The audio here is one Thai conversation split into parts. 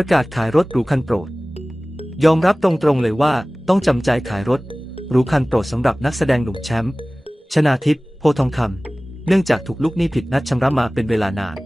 ประกาศขายรถหรูคันโปรด ยอมรับตรงๆเลยว่าต้องจำใจขายรถหรูคันโปรดสำหรับนักแสดงหนุ่มแชมป์ชนาทิพย์โพทองคำเนื่องจากถูกลูกหนี้ผิดนัดชำระมาเป็นเวลานาน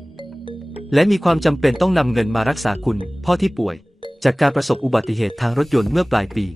และมีความจำเป็นต้องนำเงินมารักษาคุณพ่อที่ป่วย จากการประสบอุบัติเหตุทางรถยนต์เมื่อปลายปี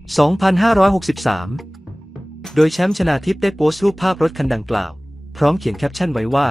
2563 โดยแชมป์ชนาทิพย์ได้โพสต์รูปภาพรถคันดังกล่าว พร้อมเขียนแคปชั่นไว้ว่า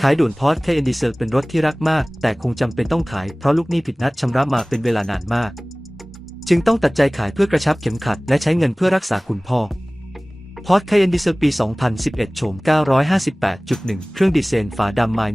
ขายด่วนพอร์ตเคเอ็นดีเซลเป็นรถที่รักมาก แต่คงจำเป็นต้องขายเพราะลูกหนี้ผิดนัดชำระมาเป็นเวลานานมาก จึงต้องตัดใจขายเพื่อกระชับเข็มขัดและใช้เงินเพื่อรักษาคุณพ่อพอร์ตเคเอนดีเซลปี 2011 โฉม 958.1 เครื่องดีเซลฝาดำไมล์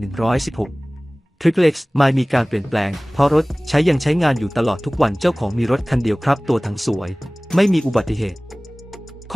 116 Triple X ไมล์มีการเปลี่ยนแปลง เพราะรถใช้ยังใช้งานอยู่ตลอดทุกวันเจ้าของมีรถคันเดียวครับ ตัวทั้งสวย ไม่มีอุบัติเหตุ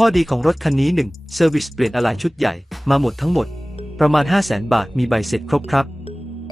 ข้อดีของรถคันนี้ 1. เซอร์วิสเปลี่ยนอะไหล่ชุดใหญ่มาหมดทั้งหมด ประมาณ 500,000 บาทมีใบเสร็จครบครับ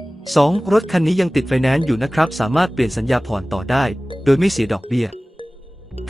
2. รถคันนี้ยังติดไฟแนนซ์อยู่นะครับ สามารถเปลี่ยนสัญญาผ่อนต่อได้ โดยไม่เสียดอกเบี้ย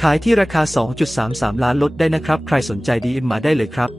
ขายที่ราคา 2.33 ล้านลดได้นะครับ ใครสนใจดีเอ็มมาได้เลยครับ